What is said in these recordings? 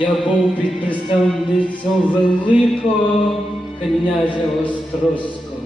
я був під представництвом великого князя Острозького.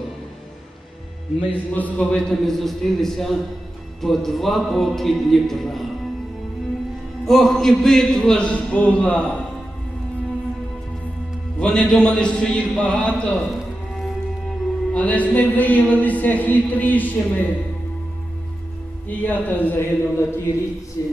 Ми з московитами зустрілися по два боки Дніпра. Ох, і битва ж була. Вони думали, що їх багато, але ж ми виявилися хитрішими. І я там загинув на тій річці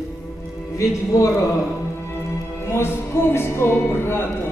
від ворога, московського брата,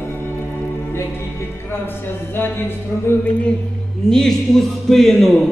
який підкрався ззаді і встромив мені ніж у спину.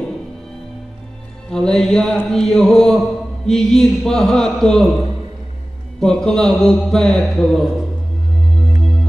Але я і його, і їх багато поклав у пекло.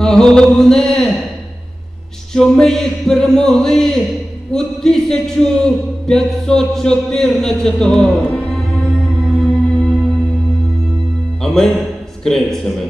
А головне, що ми їх перемогли у 1514-го. А ми з кримцями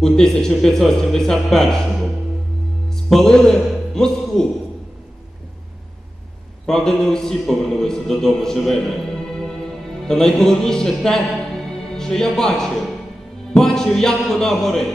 у 1571-му спалили Москву. Правда, не усі повернулися додому живими. Та найголовніше те, що я бачив, бачив, як вона горить.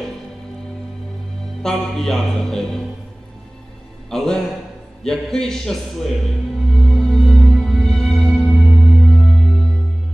Там і я загинув. Але який щасливий!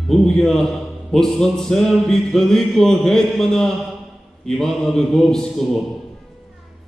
Був я посланцем від великого гетьмана Івана Виговського.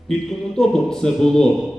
Під Конотопом це було.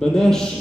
Мене ж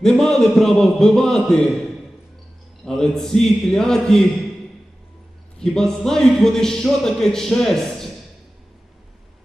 не мали права вбивати, але ці кляті, хіба знають вони, що таке честь?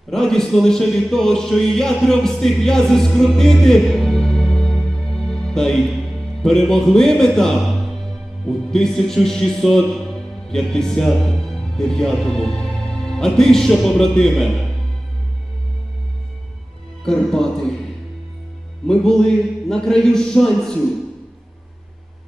Радісно лише від того, що і я трьом встиг м'язи скрутити. Та й перемогли ми там у 1659-му. А ти що, побратиме? Карпати. Ми були на краю шансю.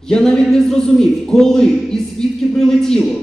Я навіть не зрозумів, коли і звідки прилетіло.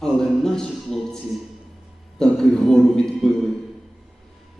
Але наші хлопці таки гору відбили.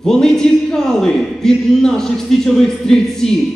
Вони тікали від наших січових стрільців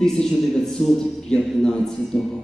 1915-го.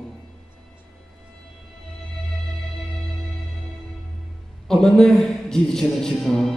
А мене дівчина чекала.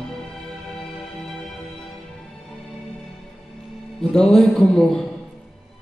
В далекому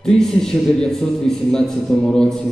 1918 році.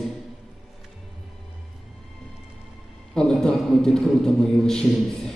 Але так ми під крутами і лишилися.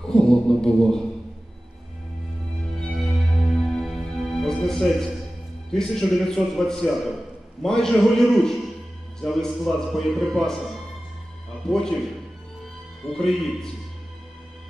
Холодно було. Вознесеться 1920-го. Майже голіруч взяли склад з боєприпасами, потім українці.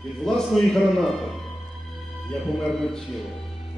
Від власної гранати я помер на тіло.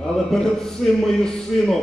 Але перед цим моїм сином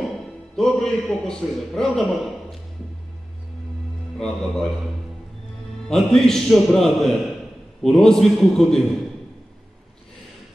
добре їх покусили. Правда, мати? Правда, батько. А ти що, брате, у розвідку ходив?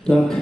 Так,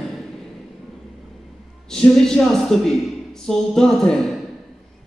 Ще не час тобі, солдате,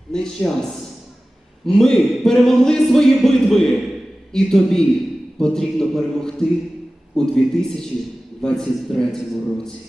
не час. Ми перемогли свої битви, і тобі потрібно перемогти у 2023 році.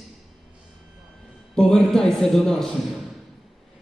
повертайся до наших.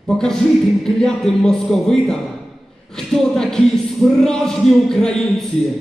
Покажи тим клятим московитам, хто такі справжні українці,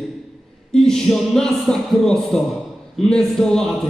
і що нас так просто не здолати.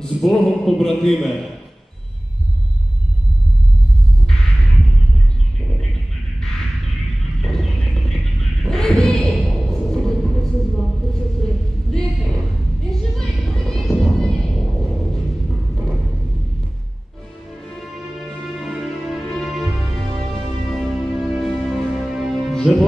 З Богом, побратиме.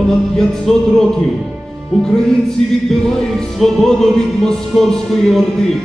Понад 500 років українці відбивають свободу від московської орди.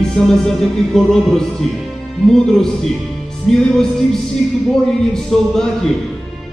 І саме завдяки хоробрості, мудрості, сміливості всіх воїнів, солдатів,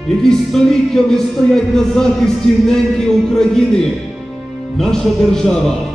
які століттями стоять на захисті неньки України, наша держава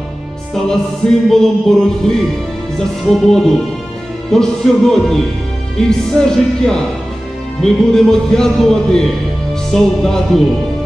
стала символом боротьби за свободу. Тож сьогодні і все життя ми будемо дякувати солдату.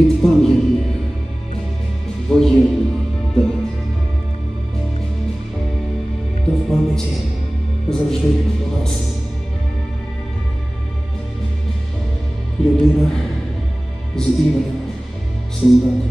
від пам'ятних воєнних дат. То в пам'яті завжди у нас людина з іменем солдат.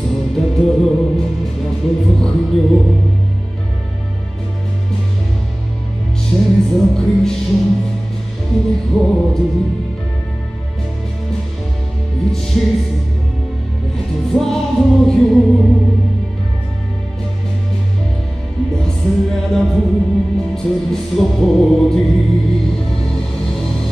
Солдата вогню через роки йшов і не ходить жизнь рятувавою, Без следа путем.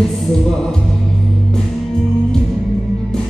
несла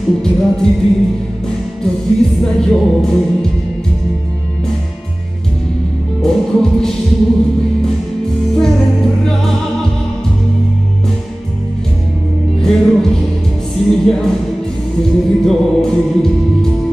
Утрати біль тобі знайомий. Окопи штурми переправ Герої, сім'я невідомий.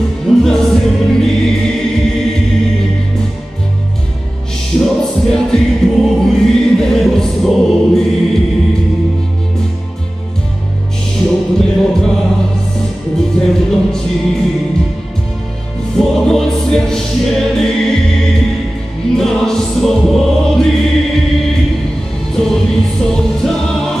so dark.